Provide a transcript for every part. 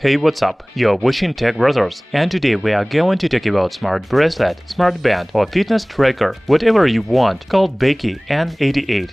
Hey what's up, you're watching Tech Brothers and today we are going to talk about smart bracelet, smart band or fitness tracker, whatever you want, called Bakeey N88.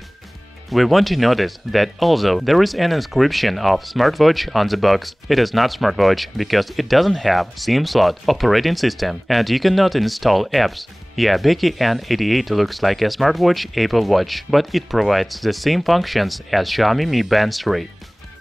We want to notice that although there is an inscription of smartwatch on the box, it is not smartwatch because it doesn't have SIM slot, operating system, and you cannot install apps. Yeah, Bakeey N88 looks like a smartwatch Apple Watch, but it provides the same functions as Xiaomi Mi Band 3.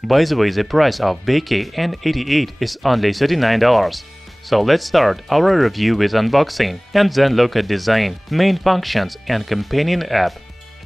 By the way, the price of Bakeey N88 is only $39. So let's start our review with unboxing and then look at design, main functions and companion app.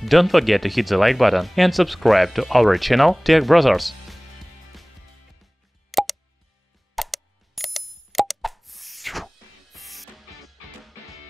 Don't forget to hit the like button and subscribe to our channel Tech Brothers.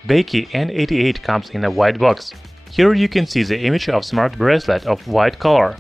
Bakeey N88 comes in a white box. Here you can see the image of smart bracelet of white color.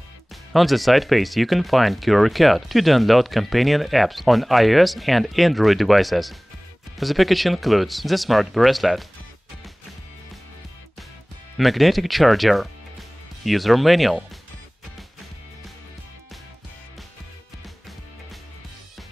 On the side face you can find QR code to download companion apps on iOS and Android devices. The package includes the smart bracelet, magnetic charger, user manual,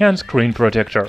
and screen protector.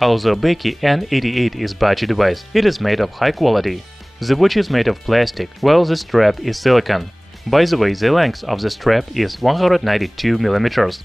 Although Bakeey N88 is budget device, it is made of high quality, the watch is made of plastic, while the strap is silicone. By the way, the length of the strap is 192 mm.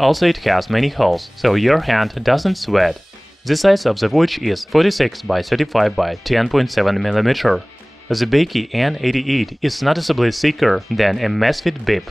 Also it has many holes, so your hand doesn't sweat. The size of the watch is 46 by 35 by 10.7 mm. The Bakeey N88 is noticeably thicker than a Amazfit Bip.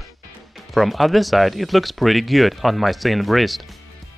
From other side it looks pretty good on my thin wrist.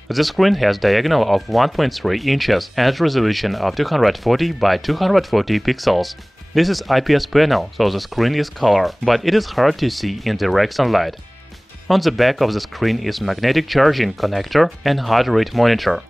The screen has diagonal of 1.3 inches and resolution of 240 by 240 pixels. This is IPS panel, so the screen is color, but it is hard to see in direct sunlight. On the back of the screen is magnetic charging connector and heart rate monitor.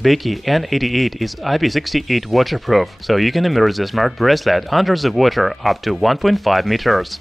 Bakeey N88 is IP68 waterproof, so you can immerse the smart bracelet under the water up to 1.5 meters.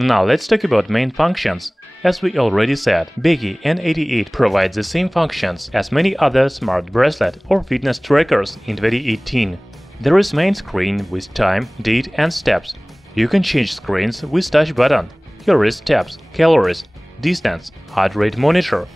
Now let's talk about main functions. As we already said, Bakeey N88 provides the same functions as many other smart bracelet or fitness trackers in 2018. There is main screen with time, date and steps. You can change screens with touch button. Here is steps, calories, distance, heart rate monitor,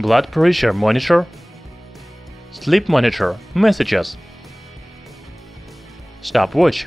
blood pressure monitor, sleep monitor, messages, stopwatch,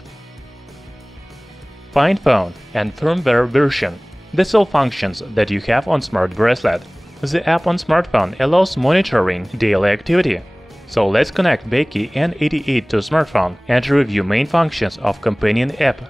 Find phone and firmware version. That's all functions that you have on Smart Bracelet. The app on smartphone allows monitoring daily activity. So let's connect Bakeey N88 to smartphone and review main functions of companion app.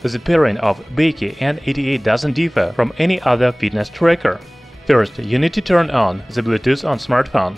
The pairing of Bakeey N88 doesn't differ from any other fitness tracker. First, you need to turn on the Bluetooth on smartphone.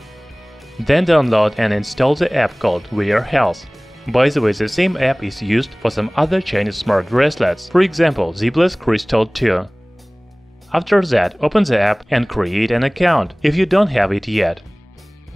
Then download and install the app called Wear Health. By the way, the same app is used for some other Chinese smart bracelets, for example Zeblaze Crystal 2. After that, open the app and create an account if you don't have it yet.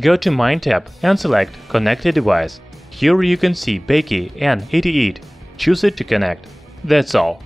Go to Main tab and select Connected device. Here you can see Bakeey N88. Choose it to connect. That's all.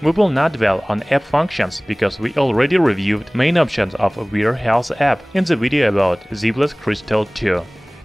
We will not dwell on app functions because we already reviewed main options of Wear Health app in the video about Zeblaze Crystal 2.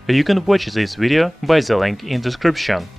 You can watch this video by the link in description.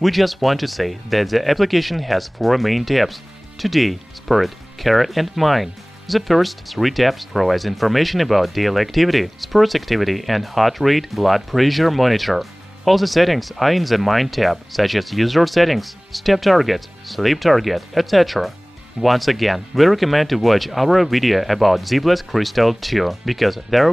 We just want to say that the application has four main tabs Today, Sport, Care and Mind. The first three tabs provide information about daily activity, sports activity and heart rate blood pressure monitor. All the settings are in the Mind tab, such as user settings, step target, sleep target, etc. Once again, we recommend to watch our video about Zeblaze Crystal 2, because there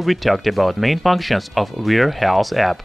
we talked about main functions of Wear Health app.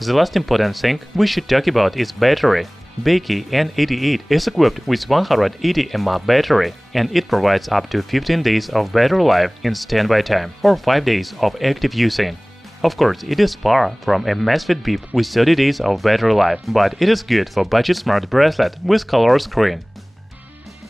The last important thing we should talk about is battery. Bakeey N88 is equipped with 180 mAh battery, and it provides up to 15 days of battery life in standby time or 5 days of active using. Of course, it is far from a Amazfit Bip with 30 days of battery life, but it is good for budget smart bracelet with color screen.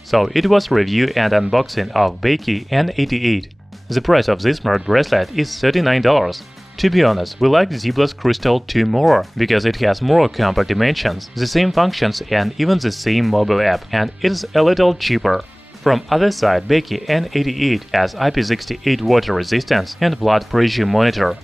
So it was review and unboxing of Bakeey N88. The price of this smart bracelet is $39. To be honest, we like Zeblaze Crystal 2 more, because it has more compact dimensions, the same functions and even the same mobile app, and it's a little cheaper. From other side, Bakeey N88 has IP68 water resistance and blood pressure monitor.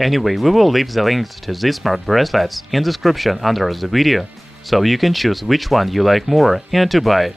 Anyway, we will leave the links to these smart bracelets in description under the video, so you can choose which one you like more and to buy.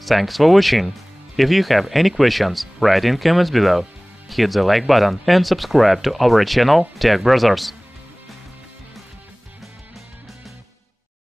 Thanks for watching. If you have any questions, write in comments below. Hit the like button and subscribe to our channel Tech Brothers.